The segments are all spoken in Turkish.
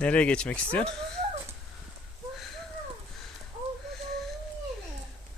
Nereye geçmek istiyorsun?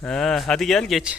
Ha, hadi gel geç.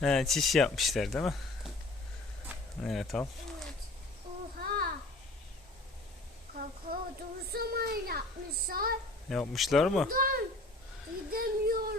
He, çiş yapmışlar değil mi? Evet al. Oha. Kaka dursamayı yapmışlar. Yapmışlar mı?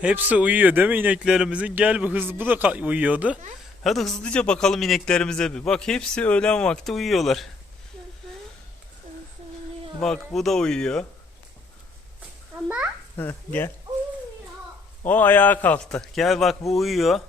Hepsi uyuyor değil mi ineklerimizin? Gel bir hız bu da uyuyordu. Hadi hızlıca bakalım ineklerimize bir. Bak hepsi öğlen vakti uyuyorlar. Bak bu da uyuyor. Ama gel. O ayağa kalktı. Gel bak bu uyuyor.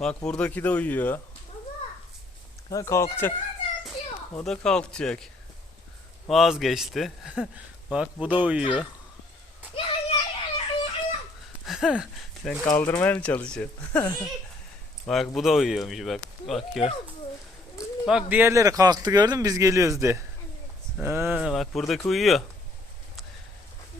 Bak buradaki de uyuyor. Baba. Ha kalkacak. O da kalkacak. Vazgeçti. bak bu da uyuyor. Sen kaldırmaya mı çalışıyorsun? bak bu da uyuyormuş bak. Bak gör. Bak diğerleri kalktı gördün mü biz geliyoruz de. Ha, bak buradaki uyuyor.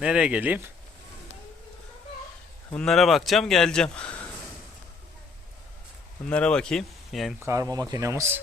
Nereye geleyim? Bunlara bakacağım geleceğim. Bunlara bakayım. Yani karma makinamız.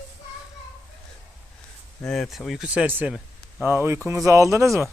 Evet uyku sersemi. Aa, uykunuzu aldınız mı?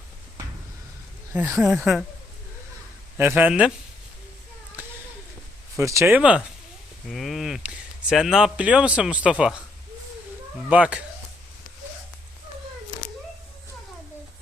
Efendim? Fırçayı mı? Hmm. Sen ne yap biliyor musun Mustafa? Bak.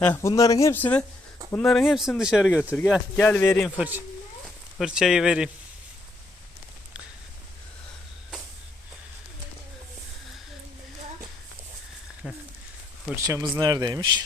Heh, bunların hepsini bunların hepsini dışarı götür. Gel gel vereyim fırça. Fırçayı vereyim. Fırçamız neredeymiş?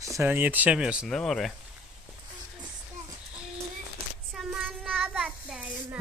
Sen yetişemiyorsun değil mi oraya?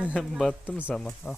Battı mı zaman? Al.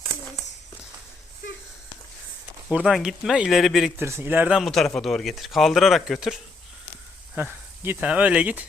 Buradan gitme ileri biriktirsin. İleriden bu tarafa doğru getir. Kaldırarak götür. Heh, git ha öyle git.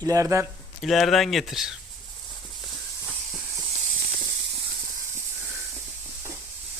İleriden ileriden getir.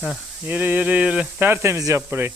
Heh, yürü yürü yürü. Tertemiz yap burayı.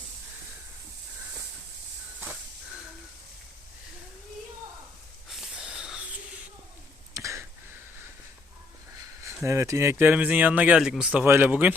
Evet ineklerimizin yanına geldik Mustafa ile bugün.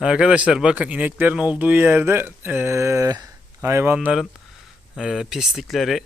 Arkadaşlar bakın ineklerin olduğu yerde eee, hayvanların eee, pislikleri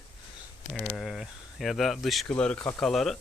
eee, ya da dışkıları kakaları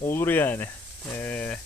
olur yani. Eee,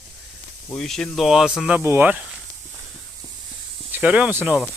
bu işin doğasında bu var. Çıkarıyor musun oğlum?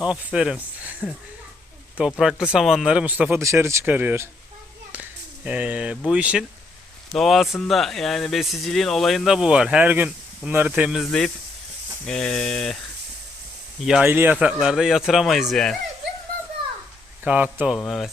Aferin. Topraklı samanları Mustafa dışarı çıkarıyor. Eee, bu işin doğasında yani besiciliğin olayında bu var. Her gün bunları temizleyip eee yaylı yataklarda yatıramayız yani. Kalktı oğlum evet.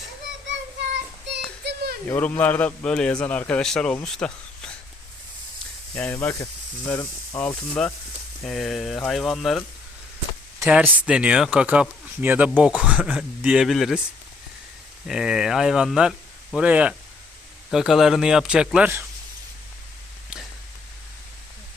Yorumlarda böyle yazan arkadaşlar olmuş da. Yani bakın bunların altında eee, hayvanların ters deniyor. Kaka ya da bok diyebiliriz. Eee, hayvanlar buraya kakalarını yapacaklar.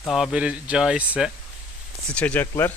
Tabiri caizse sıçacaklar.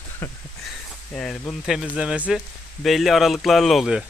yani bunun temizlemesi belli aralıklarla oluyor.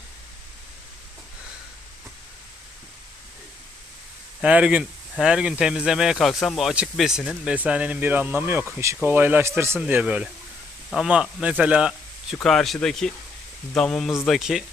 Her gün her gün temizlemeye kalksam bu açık besinin besanenin bir anlamı yok. İşi kolaylaştırsın diye böyle. Ama mesela şu karşıdaki damımızdaki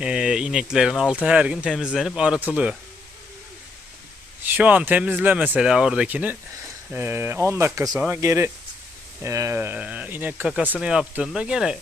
eee, ineklerin altı her gün temizlenip arıtılıyor. Şu an temizle mesela oradakini eee, 10 dakika sonra geri eee, inek kakasını yaptığında gene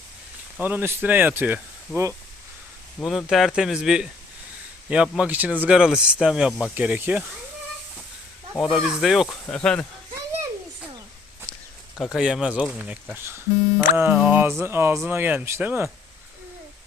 onun üstüne yatıyor. Bu bunu tertemiz bir yapmak için ızgaralı sistem yapmak gerekiyor. O da bizde yok efendim. Kaka yemez oğlum inekler. Ha, ağzı ağzına gelmiş değil mi?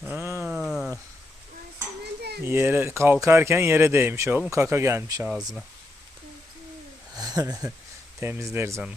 Ha, yere kalkarken yere değmiş oğlum. Kaka gelmiş ağzına. Temizleriz onu.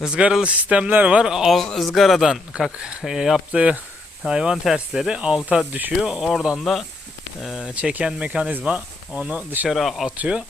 Izgaralı sistemler var. Al- ızgaradan kak e, yaptığı hayvan tersleri alta düşüyor. Oradan da e, çeken mekanizma onu dışarı atıyor.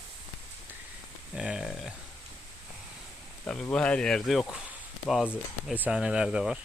E, Tabi bu her yerde yok. Bazı besanelerde var.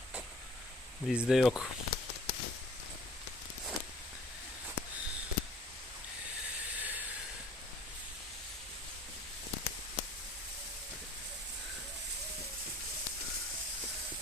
Bizde yok.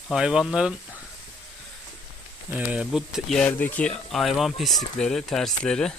Hayvanların e, bu yerdeki hayvan pislikleri, tersleri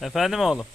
efendim oğlum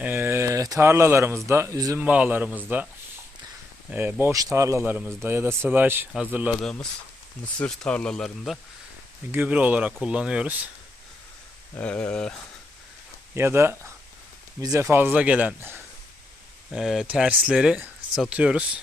e, tarlalarımızda, üzüm bağlarımızda e, boş tarlalarımızda ya da slash hazırladığımız mısır tarlalarında gübre olarak kullanıyoruz. E, ya da bize fazla gelen e, tersleri satıyoruz.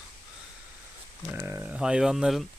E, hayvanların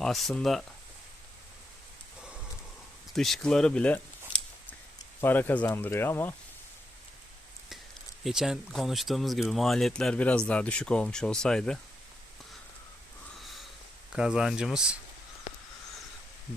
aslında dışkıları bile para kazandırıyor ama geçen konuştuğumuz gibi maliyetler biraz daha düşük olmuş olsaydı kazancımız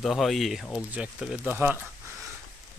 daha iyi olacaktı ve daha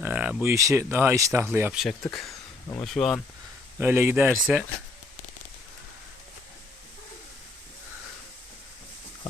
e, bu işi daha iştahlı yapacaktık. Ama şu an öyle giderse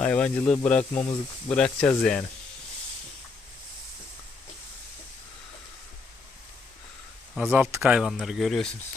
hayvancılığı bırakmamız bırakacağız yani. Azalttık hayvanları görüyorsunuz.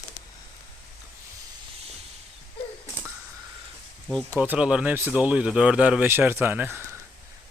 Bu kotraların hepsi doluydu. Dörder beşer tane.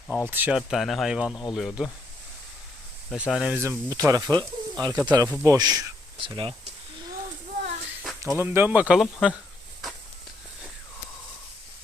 Altışar tane hayvan oluyordu. Mesanemizin bu tarafı, arka tarafı boş. Mesela. Oğlum dön bakalım. Heh.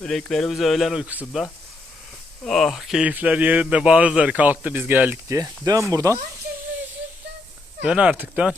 Renklerimiz öğlen uykusunda. Ah keyifler yerinde bazıları kalktı biz geldik diye. Dön buradan. Dön artık dön.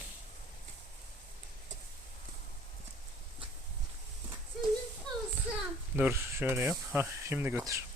Dur şöyle yap. Hah şimdi götür.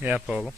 Yap oğlum.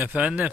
Efendim.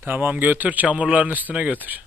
Tamam götür çamurların üstüne götür.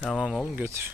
Tamam oğlum götür.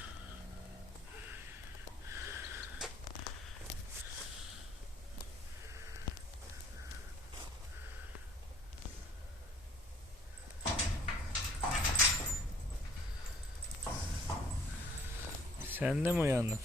Sen de mi uyandın?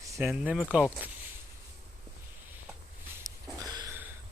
Sen de mi kalktın?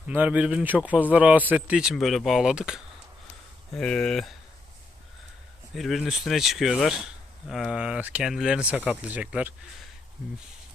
Bunlar birbirini çok fazla rahatsız ettiği için böyle bağladık. Ee, birbirinin üstüne çıkıyorlar. Ee, kendilerini sakatlayacaklar.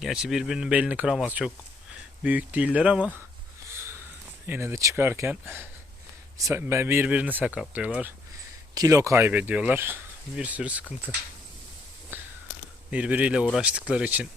Gerçi birbirinin belini kıramaz. Çok büyük değiller ama yine de çıkarken ben- birbirini sakatlıyorlar. Kilo kaybediyorlar. Bir sürü sıkıntı. Birbiriyle uğraştıkları için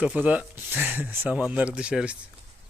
Mustafa da samanları dışarı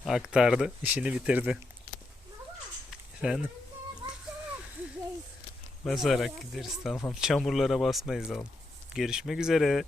aktardı. işini bitirdi. Efendim? Basarak gideriz tamam. Çamurlara basmayız oğlum. Görüşmek üzere.